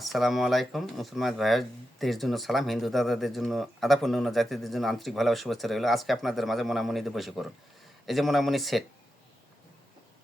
আসসালামু আলাইকুম, মুসলমান ভাইয়াদের জন্য সালাম, হিন্দু দাদাদের জন্য, আদাপূর্ণ জাতিদের জন্য আন্তরিক ভালোবাসা, শুভেচ্ছা রইল। আজকে আপনাদের মাঝে মোনামণিতে বসে করুন। এই যে মোনামণি সেট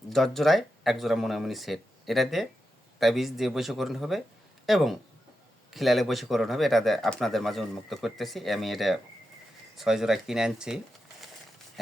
দশ জোড়ায় এক জোড়া মোনামণি সেট। এটা দিয়ে তাবিজ দিয়ে বশীকরণ হবে এবং খিলালে বশীকরণ হবে। এটা আপনাদের মাঝে উন্মুক্ত করতেছি। আমি এটা ছয় জোড়া কিনে আনছি।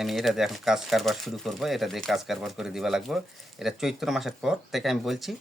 আমি এটা দিয়ে এখন কাজ কারবার শুরু করব। এটা দিয়ে কাজ কারবার করে দিবা লাগবো। এটা চৈত্র মাসের পর থেকে আমি বলছি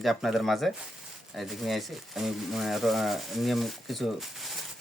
যে আপনাদের মাঝে এদিকে নিয়ে আসি। আমি আহ, নিয়ম কিছু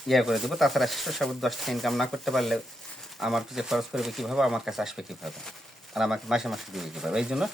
ইয়ে করে দেবো। তাছাড়া শিশু সাবুদ দশ ইনকাম না করতে পারলে আমার পিছিয়ে খরচ করবে কীভাবে আমার কাছে আসবে কীভাবে? আর আমাকে মাসে মাসে দিবে কীভাবে? এই জন্য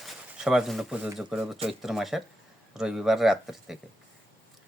সবার জন্য প্রযোজ্য করে দেবো চৈত্র মাসের রবিবার রাত্রি থেকে।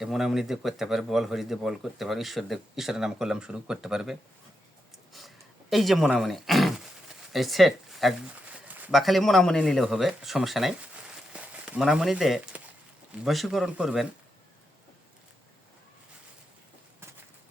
মনামনি দিয়ে করতে পারবে বল হরি দিয়ে বল করতে পারবে ঈশ্বর দিয়ে ঈশ্বরের নাম করলাম শুরু করতে পারবে। এই যে মোনামনি এই সেট এক বা খালি মোনামনি নিলেও হবে সমস্যা নাই। মোনামনি দিয়ে বশীকরণ করবেন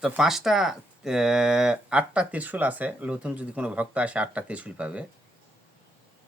তো পাঁচটা আটটা ত্রিশূল আছে। নতুন যদি কোনো ভক্ত আসে, আটটা ত্রিশূল পাবে।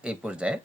এই পর্যায়ে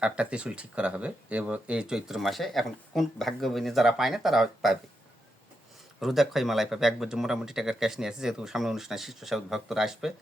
আটটা ত্রিশূল ঠিক করা হবে এবং, এই চৈত্র মাসে। এখন কোন ভাগ্যবিনী যারা পায় না, তারা পাবে। রুদাক্ষয় মালাই পাবে। এক বছর মোটামুটি টাকার ক্যাশ নিয়ে আসে, যেহেতু সামনে অনুষ্ঠানে শিষ্য সাউথ ভক্তরা আসবে।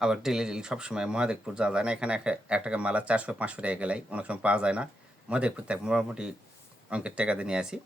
আবার ডেলি ডেলি সবসময় মহাদেবপুর যাওয়া যায় না। এখানে এক- এক টাকা মালা চারশো, পাঁচশো টাকা গেলেই অনেক সময় পাওয়া যায় না। মহাদেবপুর থেকে মোটামুটি অঙ্কের টাকা দিয়ে নিয়ে আসি,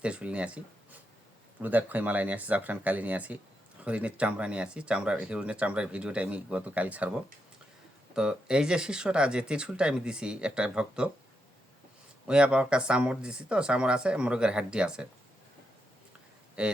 ত্রিশূল নিয়ে আসি। রুদাক্ষয় মালায় নিয়ে আসি জাফরান কালি নিয়ে আসি, হরিণের চামড়া নিয়ে আসি। চামড়ার হরিণের চামড়ার ভিডিওটা আমি গতকাল ছাড়বো। তো এই যে শিষ্যটা, যে ত্রিশূলটা আমি দিছি একটা ভক্ত, ওই আবার কাছে চামড় দিছি তো, চামড় আছে, মোরগের হাড্ডি আছে। এ,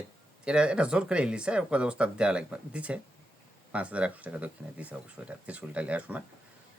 এটা এটা জোর করে লিছে কত অবস্থা দেওয়া লাগবে। দিছে, পাঁচ হাজার একশো টাকা দক্ষিণে দিছে অবশ্যই এটা, ত্রিশূলটা নেওয়ার সময়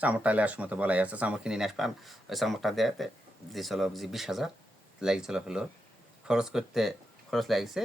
চামড়টা নেওয়ার সময় তো বলাই আছে, চামড় কিনে নিয়ে আসবেন ওই চামড়টা দেওয়াতে দিয়েছিল যে বিশ হাজার, লাগিয়েছিল হলো। খরচ করতে খরচ লাগছে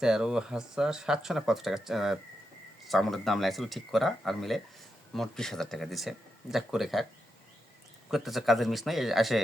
তেরো হাজার সাতশো না কত টাকা চামড়ের দাম লাগছিল ঠিক করা, আর মিলে মোট বিশ হাজার টাকা দিছে। যাক, করে খাক। করতেছে, কাজের মিস নাই, আসে,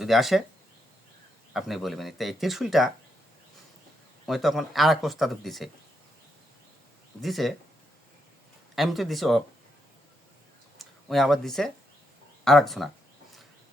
যদি আসে, আপনি বলবেন তো এই ত্রিশুলটা, ওই তখন আর এক ওস্তাদক দিছে। দিছে আমি তো দিছে ও, ওই আবার দিছে আর একজনা।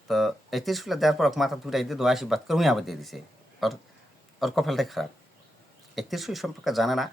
তো এই ত্রিশুলটা দেওয়ার পর মাথা দুটাই দিয়ে দোয়া আশীর্বাদ করে উনি আবার দিয়ে দিছে। ওর ওর কপালটাই খারাপ। এই ত্রিশুল সম্পর্কে জানে না,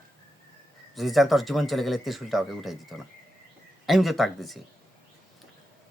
যদি জানতো ওর জীবন চলে গেলে ত্রিশুলটা ওকে উঠাই দিত না। আমি যে তাক দিছি,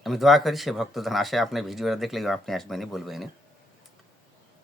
আমি দোয়া করি সে ভক্ত যখন আসে, আপনি ভিডিওটা দেখলে আপনি আসবেনই বলবেনই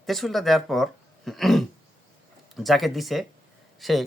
ত্রিশুলটা দেওয়ার পর, যাকে দিছে, সেই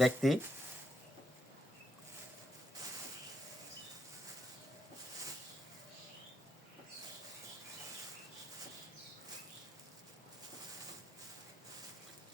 ব্যক্তি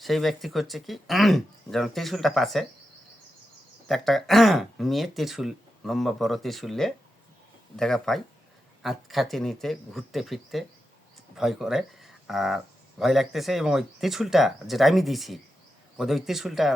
সেই ব্যক্তি করছে কি, যেমন ত্রিশুলটা পাশে একটা মেয়ে ত্রিশুল, লম্বা বড় ত্রিশুল দেখা পাই, আত খাতে নিতে, ঘুরতে ফিরতে ভয় করে, আর ভয় লাগতেছে এবং ওই ত্রিশুলটা যেটা আমি দিছি, ওদের ওই ত্রিশুলটা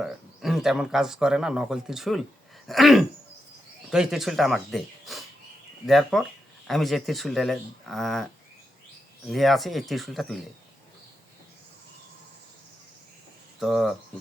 তেমন কাজ করে না, নকল ত্রিশুল, তো এই ত্রিশুলটা আমাকে দে। দেওয়ার পর আমি যে ত্রিশুলটা নিয়ে আসি, এই ত্রিশুলটা তুলে। তো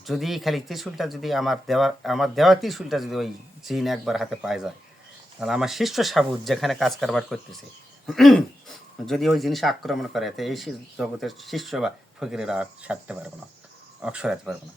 যদি খালি ত্রিশুলটা যদি আমার দেওয়ার আমার দেওয়া ত্রিশুলটা যদি ওই জিন একবার হাতে পায় যায়, তাহলে আমার শিষ্য সাবুদ যেখানে কাজ কারবার করতেছে, যদি ওই জিনিস আক্রমণ করে, তো এই জগতের শিষ্য বা ফকিরেরা আর সারতে পারবে না, অক্ষরাতে পারবে না।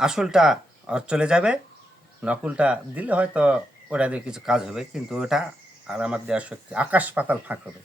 আসলটা ওর চলে যাবে, নকুলটা দিলে হয়তো ওটা দিয়ে কিছু কাজ হবে, কিন্তু ওটা আর আমার দেওয়ার শক্তি আকাশ পাতাল ফাঁক হবে।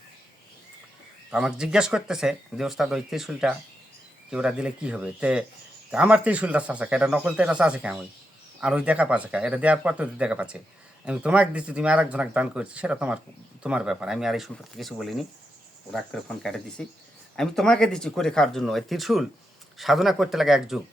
আমাকে জিজ্ঞাসা করতেছে যে, ওস্তাদ, ওই ত্রিশুলটা কি ওটা দিলে কি হবে? তে আমার ত্রিশুলটা চাষা এটা নকল তো এটা চাষে ওই আর ওই দেখা পাচ্ছে কে? এটা দেওয়ার পর তো দেখা পাচ্ছে। আমি তোমাকে দিচ্ছি তুমি আর একজনকে দান করছি, সেটা তোমার তোমার ব্যাপার। আমি আর এই সম্পর্কে কিছু বলিনি। রাগ করে ফোন কেটে দিছি। আমি তোমাকে দিচ্ছি করে খাওয়ার জন্য। ওই ত্রিশুল সাধনা করতে লাগে এক যুগ।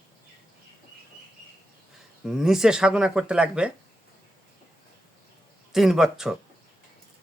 নিচে সাধনা করতে লাগবে তিন বছর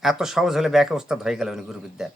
এত সহজ হলে ব্যাকে ওস্তাদ হয়ে গেল উনি গুরুবিদ্যার।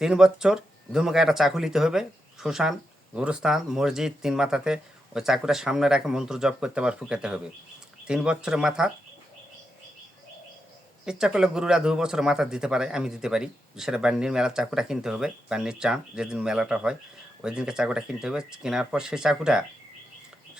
তিন বছর ধুমুকে একটা চাকু নিতে হবে। শ্মশান গুরুস্থান, মসজিদ, তিন মাথাতে ওই চাকুটা সামনে রেখে মন্ত্র জপ করতে আবার ফুকাতে হবে। তিন বছরের মাথা। ইচ্ছা করলে গুরুরা দু বছরের মাথা দিতে পারে, আমি দিতে পারি। সেটা বান্নির মেলার চাকুটা কিনতে হবে, বান্নির চান, যেদিন মেলাটা হয়, ওই দিনকে চাকুটা কিনতে হবে। কেনার পর সেই চাকুটা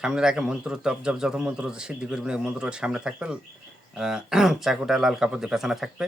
সামনে রেখে মন্ত্র তপ জপ যত মন্ত্র সিদ্ধি করবেন, ওই মন্ত্রটা সামনে থাকবে চাকুটা লাল কাপড় দিয়ে পেছানো থাকবে।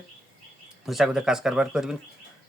ওই চাকুতে কাজ কারবার করবেন,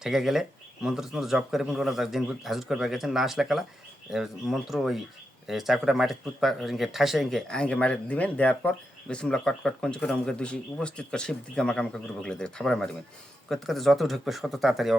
ঠেকে গেলে মন্ত্র জপ করে কোনো দিন হাজুর করবে গেছেন না আসলে কালা মন্ত্র ওই চাকুটা মাটির পুতপা ইনকে ঠাসে ইনকে আঙ্কে মাটি দিবেন, দেওয়ার পর বিসমিল্লা কট কট কঞ্চি করে অমুকে দুষি উপস্থিত করে শিব দিকে আমাকে আমাকে গ্রুপ বলে দেবে, থাপড়া মারবেন করতে করতে যত ঢুকবে তত তাড়াতাড়ি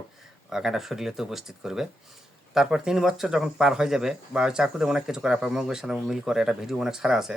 ওখানটা শরীরেতে উপস্থিত করবে। তারপর তিন বছর যখন পার হয়ে যাবে, বা ওই চাকুতে অনেক কিছু করার পর মঙ্গলের সাথে মিল করে, একটা ভিডিও অনেক সারা আছে,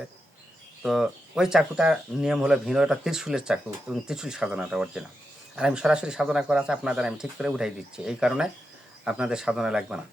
তো ওই চাকুটা নিয়ম হলো ভিন্ন এটা ত্রিশুলের চাকু এবং ত্রিশুল সাধনাটা অরিজিনাল। আর আমি সরাসরি সাধনা করা আছে, আপনাদের আমি ঠিক করে উঠাই দিচ্ছি। এই কারণে আপনাদের সাধনা লাগবে না।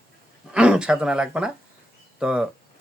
সাধনা লাগবে না। তো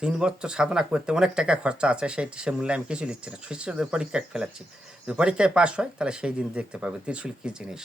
তিন বছর সাধনা করতে অনেক টাকা খরচা আছে, সেই সে মূল্যে আমি কিছু লিখছি না। শিষ্যদের পরীক্ষা ফেলাচ্ছি যদি পরীক্ষায় পাশ হয়, তাহলে সেই দিন দেখতে পাবে ত্রিশুল কী জিনিস।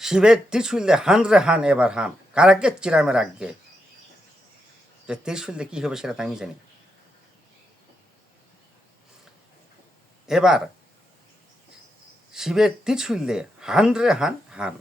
শিবের ত্রিশুল দে হান রে হান এবার হান কারাগে চিরামে রাখবে যে ত্রিশুল দিয়ে কী হবে সেটা তো আমি জানি। এবার শিবের ত্রিশুল দিয়ে হান রে হান হান।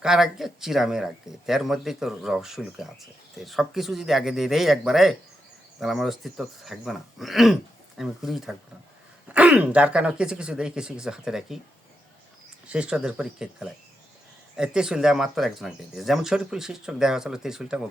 কার আগে চিরামের আগে তার মধ্যেই তো রহস্য লুকে আছে। সব কিছু যদি আগে দিয়ে দেয় একবারে, তাহলে আমার অস্তিত্ব থাকবে না। আমি ঘুরেই থাকব না। যার কারণে কিছু কিছু দেই, কিছু কিছু হাতে রাখি। শিষ্যদের পরীক্ষা খেলায়। এই ত্রিশুল দেওয়া মাত্র একজনকে দিয়েছে। যেমন শরীফুল শিক্ষক দেওয়া হয়েছিল ত্রিশুলটা ও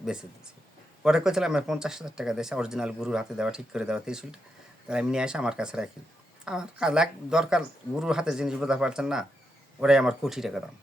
বেছে দিয়েছে। পরে কইছিলাম, আমি পঞ্চাশ হাজার টাকা দিয়েছে অরিজিনাল গুরুর হাতে দেওয়া, ঠিক করে দেওয়া ত্রিশুলটা তাহলে আমি নিয়ে আসে আমার কাছে রাখি। আমার লাগ দরকার, গুরুর হাতে জিনিস বোঝা পারছেন না, ওরাই আমার কোটি টাকা দাম।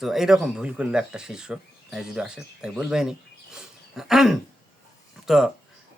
তো এইরকম ভুল করলে একটা শিষ্য, তাই যদি আসে, তাই বলবেনি তো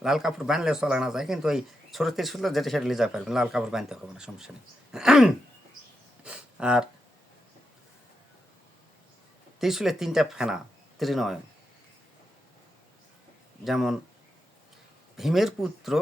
লাল কাপড় বানলে চলা না যায়, কিন্তু ওই ছোটো ত্রিশুল যেটা সেটা লিজা পারবেন লাল কাপড় বানতে হবে না, সমস্যা নেই। আর ত্রিশুলের তিনটা ফেনা, ত্রিনয়ন। যেমন ভীমের পুত্র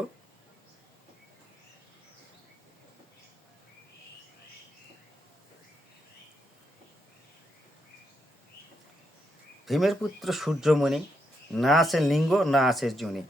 ভীমের পুত্র সূর্যমণি, না আছে লিঙ্গ, না আছে জুনি।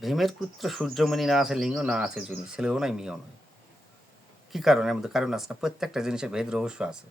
ভীমের পুত্র সূর্যমণি, না আছে লিঙ্গ, না আছে জুনি। ছেলেও নয়, মেয়েও নয়। কি কারণে? এর মধ্যে কারণ আছে না? প্রত্যেকটা জিনিসের ভেদ, রহস্য আছে।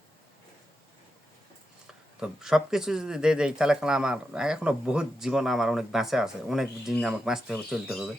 তো সব কিছু যদি দিয়ে দেয় তাহলে কালে আমার, এখনও বহুত জীবন আমার অনেক বাঁচা আছে। অনেক দিন আমাকে বাঁচতে হবে, চলতে হবে।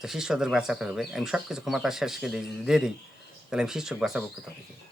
তো শিষ্যদের বাঁচাতে হবে। আমি সব কিছু ক্ষমতা শেষকে দিয়ে যদি দিয়ে দিই, তাহলে আমি শিষ্যকে বাঁচাবো কোথা থেকে?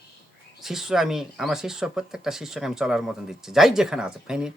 শিষ্য আমি, আমার শিষ্য, প্রত্যেকটা শিষ্যকে আমি চলার মতন দিচ্ছি। যাই যেখানে আছে ফেনীর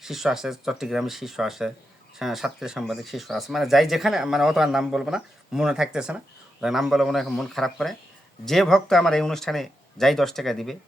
শিষ্য আসে চট্টগ্রামের শিষ্য আসে সা- সাতক্ষীরা সাংবাদিক শিষ্য আছে। মানে যাই যেখানে মানে অত আর নাম বলব না, মনে থাকতেছে না। নাম বলব না হয় মন খারাপ করে। যে ভক্ত আমার এই অনুষ্ঠানে যাই দশ টাকা দিবে,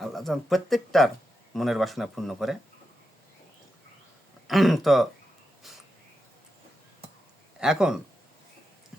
আল্লাহ যেন প্রত্যেকটার মনের বাসনা পূর্ণ করে। তো এখন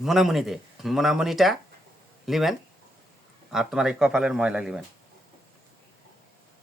মোনামুনিতে মোনামুনিটা লিবেন। আর তোমার এই কপালের ময়লা লিবেন।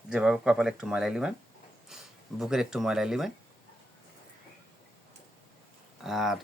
যেভাবে কপালে একটু ময়লা লিবেন, বুকের একটু ময়লা লিবেন। আর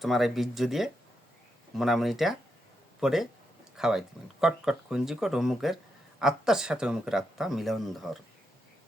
তোমার এই বীর্য দিয়ে মোনামুনিটা পরে খাওয়াই দিবেন। কট কট কুঞ্জি কট অমুকের আত্মার সাথে অমুকের আত্মা মিলন ধর।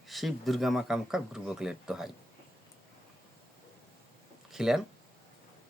শিব দুর্গা মা কামকা গুরুবকলের দোহাই। খিলেন?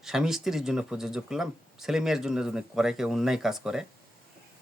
স্বামী স্ত্রীর জন্য প্রযোজ্য করলাম, ছেলে মেয়ের জন্য যদি করে, কেউ অন্যায় কাজ করে,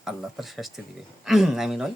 আল্লাহ তার শাস্তি দিবে। আমি নই।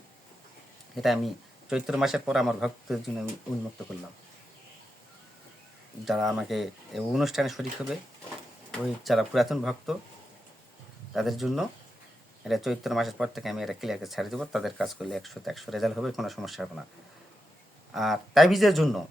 এটা আমি চৈত্র মাসের পর আমার ভক্তদের জন্য আমি উন্মুক্ত করলাম। যারা আমাকে অনুষ্ঠানে শরিক হবে, ওই যারা পুরাতন ভক্ত, তাদের জন্য এটা চৈত্র মাসের পর থেকে আমি এটা ক্লিয়ারকে ছাড়ে দেবো। তাদের কাজ করলে একশোতে একশো রেজাল্ট হবে, কোনো সমস্যা হবে না। আর তাবিজের জন্য,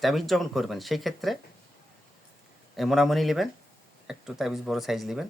তাবিজ যখন করবেন, সেই ক্ষেত্রে মোনামনি নেবেন একটু তাবিজ বড় সাইজ নেবেন।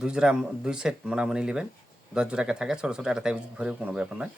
দুই জোড়া দুই সেট মোনামনি নেবেন। দশ জোড়াকে থাকে, ছোটো ছোটো একটা তাবিজ ভরে কোনো ব্যাপার নয়।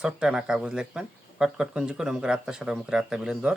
ছোট্ট না কাগজ লিখবেন, কট কট কুঞ্জি করে অমুকের আত্মার সাথে অমুকের আত্মা বিলেন দর,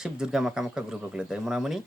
শিব দুর্গা মাকামাকা গ্রুপগুলো দেয় মোনামনি।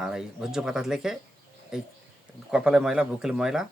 আর এই ভোজ্য পাতা লেখে, এই কপালে ময়লা, বুকের ময়লা,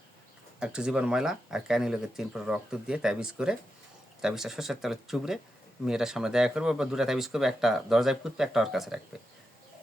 একটু জীবন ময়লা আর ক্যানি লোকে তিন পর রক্ত দিয়ে তাবিজ করে, তাবিজটা শস্যের তলে চুবড়ে মেয়েটার সামনে দেখা করব, বা দুটা তাবিজ করবে, একটা দরজায় পুঁতবে, একটা ওর কাছে রাখবে।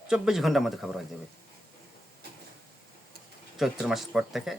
চব্বিশ ঘণ্টার মধ্যে খবর হয়ে যাবে। চৈত্র মাসের পর থেকে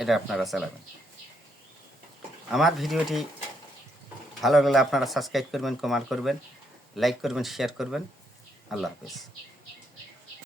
এটা আপনারা চালাবেন। আমার ভিডিওটি ভালো লাগলে আপনারা সাবস্ক্রাইব করবেন কমেন্ট করবেন লাইক করবেন শেয়ার করবেন। আল্লাহ হাফিজ।